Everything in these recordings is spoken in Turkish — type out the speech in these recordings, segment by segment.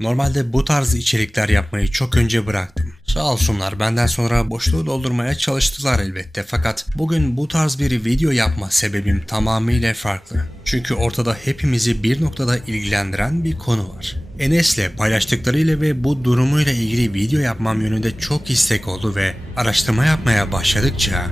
Normalde bu tarz içerikler yapmayı çok önce bıraktım. Sağ olsunlar benden sonra boşluğu doldurmaya çalıştılar elbette fakat bugün bu tarz bir video yapma sebebim tamamıyla farklı. Çünkü ortada hepimizi bir noktada ilgilendiren bir konu var. Enes'le paylaştıklarıyla ve bu durumuyla ilgili video yapmam yönünde çok istek oldu ve araştırma yapmaya başladıkça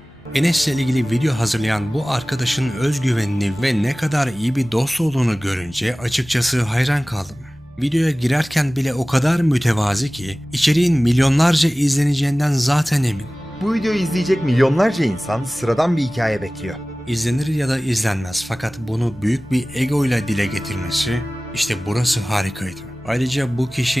Enes'le ilgili video hazırlayan bu arkadaşın özgüvenini ve ne kadar iyi bir dost olduğunu görünce açıkçası hayran kaldım. Videoya girerken bile o kadar mütevazi ki içeriğin milyonlarca izleneceğinden zaten emin. Bu videoyu izleyecek milyonlarca insan sıradan bir hikaye bekliyor. İzlenir ya da izlenmez fakat bunu büyük bir ego ile dile getirmesi işte burası harikaydı. Ayrıca bu kişi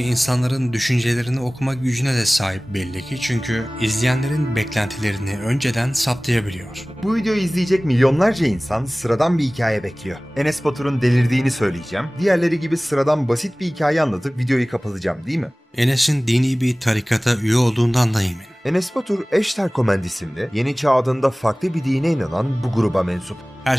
insanların düşüncelerini okuma gücüne de sahip belli ki çünkü izleyenlerin beklentilerini önceden saptayabiliyor. Bu videoyu izleyecek milyonlarca insan sıradan bir hikaye bekliyor. Enes Batur'un delirdiğini söyleyeceğim. Diğerleri gibi sıradan basit bir hikaye anlatıp videoyu kapatacağım değil mi? Enes'in dini bir tarikata üye olduğundan da emin. Enes Batur, Eşter Komend isimli Yeni Çağ adında farklı bir dine inanan bu gruba mensup. Her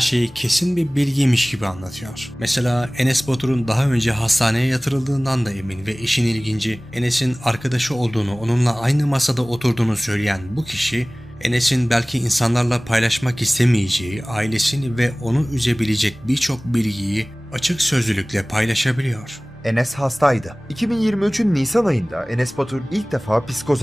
şeyi kesin bir bilgiymiş gibi anlatıyor. Mesela Enes Batur'un daha önce hastaneye yatırıldığından da emin ve işin ilginci Enes'in arkadaşı olduğunu, onunla aynı masada oturduğunu söyleyen bu kişi Enes'in belki insanlarla paylaşmak istemeyeceği, ailesini ve onu üzebilecek birçok bilgiyi açık sözlülükle paylaşabiliyor. Enes hastaydı. 2023'ün Nisan ayında Enes Batur ilk defa psikoz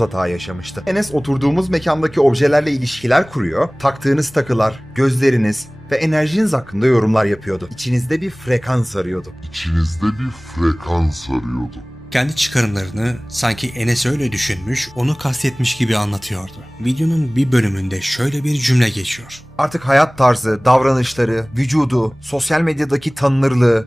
hata yaşamıştı. Enes oturduğumuz mekandaki objelerle ilişkiler kuruyor, taktığınız takılar, gözleriniz ve enerjiniz hakkında yorumlar yapıyordu. İçinizde bir frekans arıyordu. İçinizde bir frekans arıyordu. Kendi çıkarımlarını sanki Enes öyle düşünmüş, onu kastetmiş gibi anlatıyordu. Videonun bir bölümünde şöyle bir cümle geçiyor. Artık hayat tarzı, davranışları, vücudu, sosyal medyadaki tanınırlığı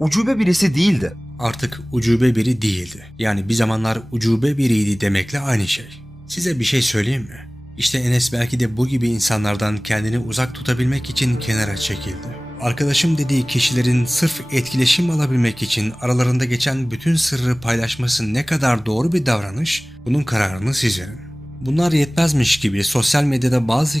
ucube birisi değildi. Artık ucube biri değildi. Yani bir zamanlar ucube biriydi demekle aynı şey. Size bir şey söyleyeyim mi? İşte Enes belki de bu gibi insanlardan kendini uzak tutabilmek için kenara çekildi. Arkadaşım dediği kişilerin sırf etkileşim alabilmek için aralarında geçen bütün sırrı paylaşması ne kadar doğru bir davranış, bunun kararını siz verin. Bunlar yetmezmiş gibi sosyal medyada bazı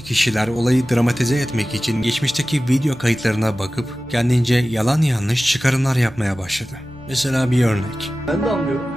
kişiler olayı dramatize etmek için geçmişteki video kayıtlarına bakıp kendince yalan yanlış çıkarımlar yapmaya başladı. Mesela bir örnek. Ben de anlıyorum.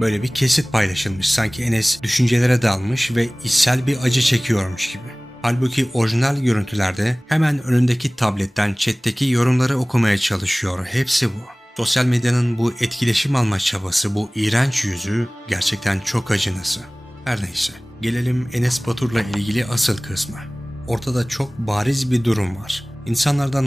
Böyle bir kesit paylaşılmış sanki Enes düşüncelere dalmış ve içsel bir acı çekiyormuş gibi. Halbuki orijinal görüntülerde hemen önündeki tabletten chatteki yorumları okumaya çalışıyor. Hepsi bu. Sosyal medyanın bu etkileşim alma çabası, bu iğrenç yüzü gerçekten çok acınası. Her neyse, gelelim Enes Batur'la ilgili asıl kısma. Ortada çok bariz bir durum var. İnsanlardan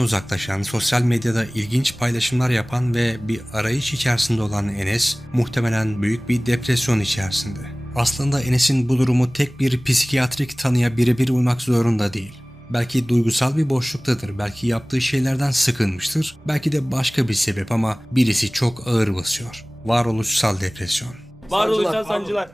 uzaklaşan, sosyal medyada ilginç paylaşımlar yapan ve bir arayış içerisinde olan Enes muhtemelen büyük bir depresyon içerisinde. Aslında Enes'in bu durumu tek bir psikiyatrik tanıya birebir uymak zorunda değil. Belki duygusal bir boşluktadır, belki yaptığı şeylerden sıkılmıştır, belki de başka bir sebep ama birisi çok ağır basıyor. Varoluşsal depresyon. Varoluşsal sancılar.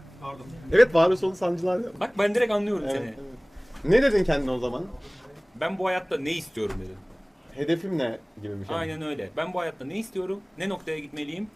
Evet varoluşsal sancılar. Bak ben direkt anlıyorum seni. Ne dedin kendine o zaman? Ben bu hayatta ne istiyorum dedim. Hedefim ne gibi bir şey. Aynen öyle. Ben bu hayatta ne istiyorum? Ne noktaya gitmeliyim?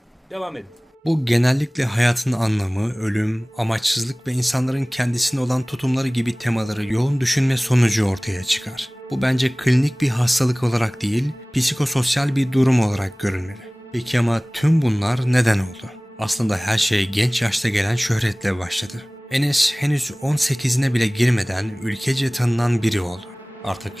Devam edin. Bu genellikle hayatın anlamı, ölüm, amaçsızlık ve insanların kendisine olan tutumları gibi temaları yoğun düşünme sonucu ortaya çıkar. Bu bence klinik bir hastalık olarak değil, psikososyal bir durum olarak görülmeli. Peki ama tüm bunlar neden oldu? Aslında her şey genç yaşta gelen şöhretle başladı. Enes henüz 18'ine bile girmeden ülkece tanınan biri oldu. Artık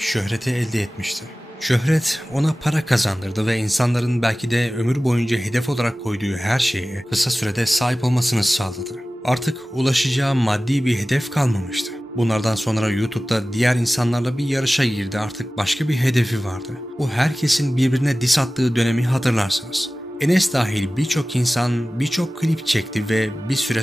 şöhreti elde etmişti. Şöhret ona para kazandırdı ve insanların belki de ömür boyunca hedef olarak koyduğu her şeye kısa sürede sahip olmasını sağladı. Artık ulaşacağı maddi bir hedef kalmamıştı. Bunlardan sonra YouTube'da diğer insanlarla bir yarışa girdi artık başka bir hedefi vardı. Bu herkesin birbirine dis attığı dönemi hatırlarsınız. Enes dahil birçok insan birçok klip çekti ve bir süre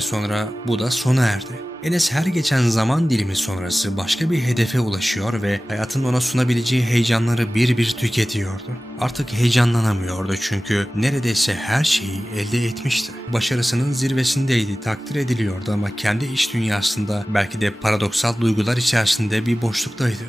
sonra bu da sona erdi. Enes her geçen zaman dilimi sonrası başka bir hedefe ulaşıyor ve hayatın ona sunabileceği heyecanları bir bir tüketiyordu. Artık heyecanlanamıyordu çünkü neredeyse her şeyi elde etmişti. Başarısının zirvesindeydi, takdir ediliyordu ama kendi iş dünyasında belki de paradoksal duygular içerisinde bir boşluktaydı.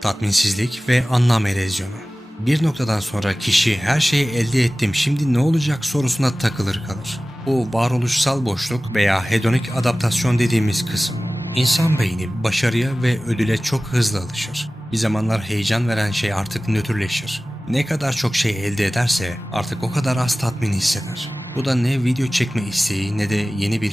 Tatminsizlik ve anlam erozyonu. Bir noktadan sonra kişi her şeyi elde ettim şimdi ne olacak sorusuna takılır kalır. Bu varoluşsal boşluk veya hedonik adaptasyon dediğimiz kısım. İnsan beyni başarıya ve ödüle çok hızlı alışır. Bir zamanlar heyecan veren şey artık nötrleşir. Ne kadar çok şey elde ederse artık o kadar az tatmin hisseder. Bu da ne video çekme isteği ne de yeni bir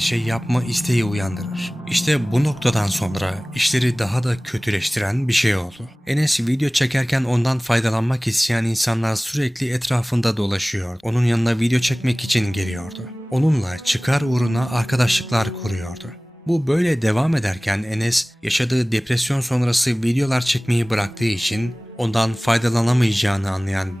şey yapma isteği uyandırır. İşte bu noktadan sonra işleri daha da kötüleştiren bir şey oldu. Enes video çekerken ondan faydalanmak isteyen insanlar sürekli etrafında dolaşıyor. Onun yanına video çekmek için geliyordu. Onunla çıkar uğruna arkadaşlıklar kuruyordu. Bu böyle devam ederken Enes yaşadığı depresyon sonrası videolar çekmeyi bıraktığı için ondan faydalanamayacağını anlayan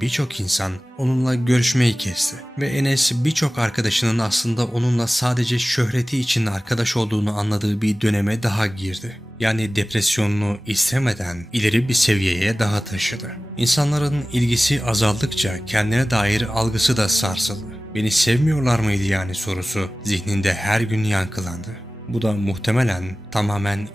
birçok insan onunla görüşmeyi kesti. Ve Enes birçok arkadaşının aslında onunla sadece şöhreti için arkadaş olduğunu anladığı bir döneme daha girdi. Yani depresyonunu istemeden ileri bir seviyeye daha taşıdı. İnsanların ilgisi azaldıkça kendine dair algısı da sarsıldı. Beni sevmiyorlar mıydı yani sorusu zihninde her gün yankılandı. Bu da muhtemelen tamamen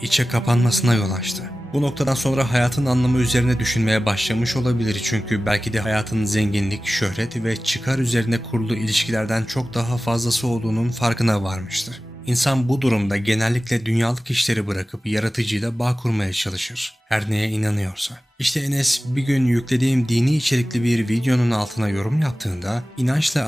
içe kapanmasına yol açtı. Bu noktadan sonra hayatın anlamı üzerine düşünmeye başlamış olabilir çünkü belki de hayatın zenginlik, şöhret ve çıkar üzerine kurulu ilişkilerden çok daha fazlası olduğunun farkına varmıştır. İnsan bu durumda genellikle dünyalık işleri bırakıp yaratıcıyla bağ kurmaya çalışır. Her neye inanıyorsa. İşte Enes bir gün yüklediğim dini içerikli bir videonun altına yorum yaptığında inançla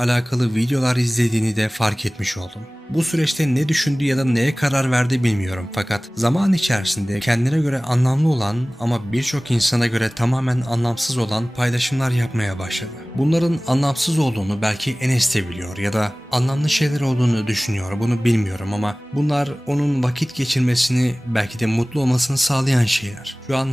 alakalı videolar izlediğini de fark etmiş oldum. Bu süreçte ne düşündü ya da neye karar verdi bilmiyorum fakat zaman içerisinde kendine göre anlamlı olan ama birçok insana göre tamamen anlamsız olan paylaşımlar yapmaya başladı. Bunların anlamsız olduğunu belki Enes de biliyor ya da anlamlı şeyler olduğunu düşünüyor bunu bilmiyorum ama bunlar onun vakit geçirmesini belki de mutlu olmasını sağlayan şeyler. Şu an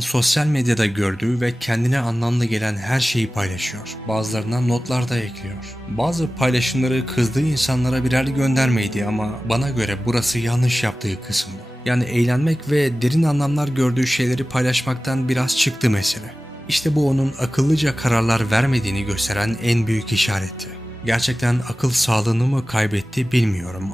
sosyal medyada gördüğü ve kendine anlamlı gelen her şeyi paylaşıyor. Bazılarına notlar da ekliyor. Bazı paylaşımları kızdığı insanlara birer göndermeydi ama bana göre burası yanlış yaptığı kısımda. Yani eğlenmek ve derin anlamlar gördüğü şeyleri paylaşmaktan biraz çıktı mesele. İşte bu onun akıllıca kararlar vermediğini gösteren en büyük işaretti. Gerçekten akıl sağlığını mı kaybetti bilmiyorum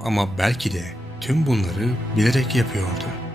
ama belki de tüm bunları bilerek yapıyordu.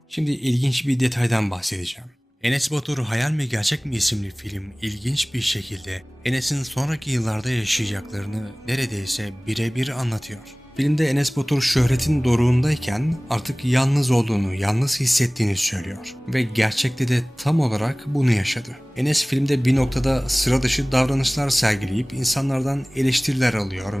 Şimdi ilginç bir detaydan bahsedeceğim. Enes Batur Hayal mi Gerçek mi isimli film ilginç bir şekilde Enes'in sonraki yıllarda yaşayacaklarını neredeyse birebir anlatıyor. Filmde Enes Batur şöhretin doruğundayken artık yalnız olduğunu, yalnız hissettiğini söylüyor. Ve gerçekte de tam olarak bunu yaşadı. Enes filmde bir noktada sıra dışı davranışlar sergileyip insanlardan eleştiriler alıyor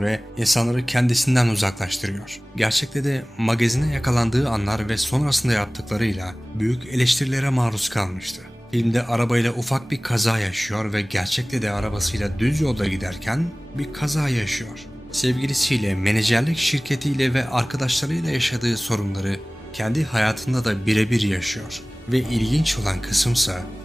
ve insanları kendisinden uzaklaştırıyor. Gerçekte de magazine yakalandığı anlar ve sonrasında yaptıklarıyla büyük eleştirilere maruz kalmıştı. Filmde arabayla ufak bir kaza yaşıyor ve gerçekte de arabasıyla düz yolda giderken bir kaza yaşıyor sevgilisiyle, menajerlik şirketiyle ve arkadaşlarıyla yaşadığı sorunları kendi hayatında da birebir yaşıyor. Ve ilginç olan kısımsa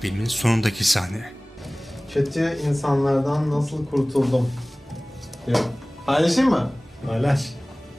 filmin sonundaki sahne. Kötü insanlardan nasıl kurtuldum? Paylaşayım mı? Paylaş.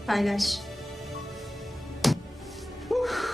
Paylaş.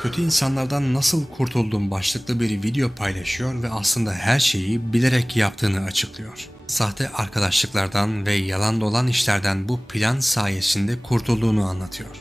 Kötü insanlardan nasıl kurtuldum başlıklı bir video paylaşıyor ve aslında her şeyi bilerek yaptığını açıklıyor. Sahte arkadaşlıklardan ve yalan dolan işlerden bu plan sayesinde kurtulduğunu anlatıyor.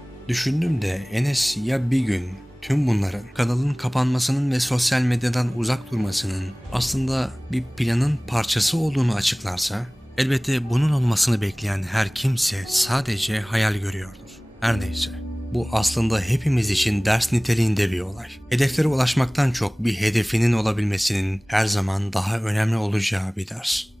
Düşündüm de Enes ya bir gün tüm bunların kanalın kapanmasının ve sosyal medyadan uzak durmasının aslında bir planın parçası olduğunu açıklarsa elbette bunun olmasını bekleyen her kimse sadece hayal görüyordur. Her neyse. Bu aslında hepimiz için ders niteliğinde bir olay. Hedeflere ulaşmaktan çok bir hedefinin olabilmesinin her zaman daha önemli olacağı bir ders.